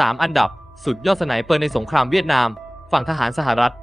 3 อันดับ สุดยอดสไนเปอร์ในสงครามเวียดนาม ฝั่งทหารสหรัฐ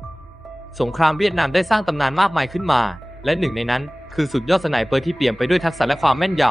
สงครามเวียดนามได้สร้างตำนานมากมายขึ้นมา และหนึ่งในนั้นคือสุดยอดสไนเปอร์ที่เปี่ยมไปด้วยทักษะและความแม่นย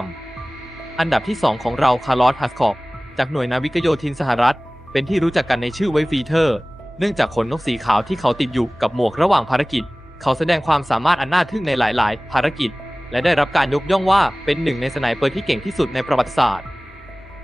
ำ อันดับที่ 2 ของเราคาร์ลอสฮัสคอกจากหน่วยนาวิกโยธินสหรัฐ เป็นที่รู้จักกันในชื่อไวฟีเทอร์ เนื่องจากขนนกสีขาวที่เขาติดอยู่กับหมวกระหว่างภารกิจ เขาแสดงความสามารถอันน่าทึ่งในหลาย ๆ ภารกิจ และได้รับการยกย่องว่าเป็นหนึ่งในสไนเปอร์ที่เก่งที่สุดในประวัติศาสตร์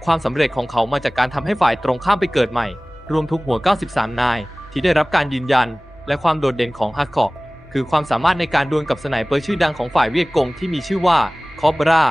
ความสำเร็จของเขามาจากการทำให้ฝ่ายตรงข้ามไปเกิดใหม่ รวมทุกหัว 93 นาย ที่ได้รับการยืนยัน และความโดดเด่นของฮักคอกคือความสามารถในการดวลกับสไนเปอร์ชื่อดังของฝ่ายเวียดกงที่มีชื่อว่าคอบรา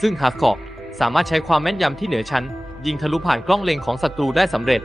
ซึ่งฮักคอกสามารถใช้ความแม่นยำที่เหนือชั้น ยิงทะลุผ่านกล้องเล็งของศัตรูได้สำเร็จ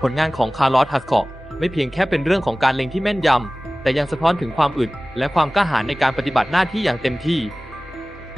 ผลงานของคาร์ลอสฮัสคอกไม่เพียงแค่เป็นเรื่องของการเล็งที่แม่นยำ แต่ยังสะท้อนถึงความอึด และความกล้าหาญในการปฏิบัติหน้าที่อย่างเต็มที่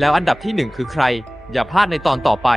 แล้วอันดับที่หนึ่งคือใคร อย่าพลาดในตอนต่อไป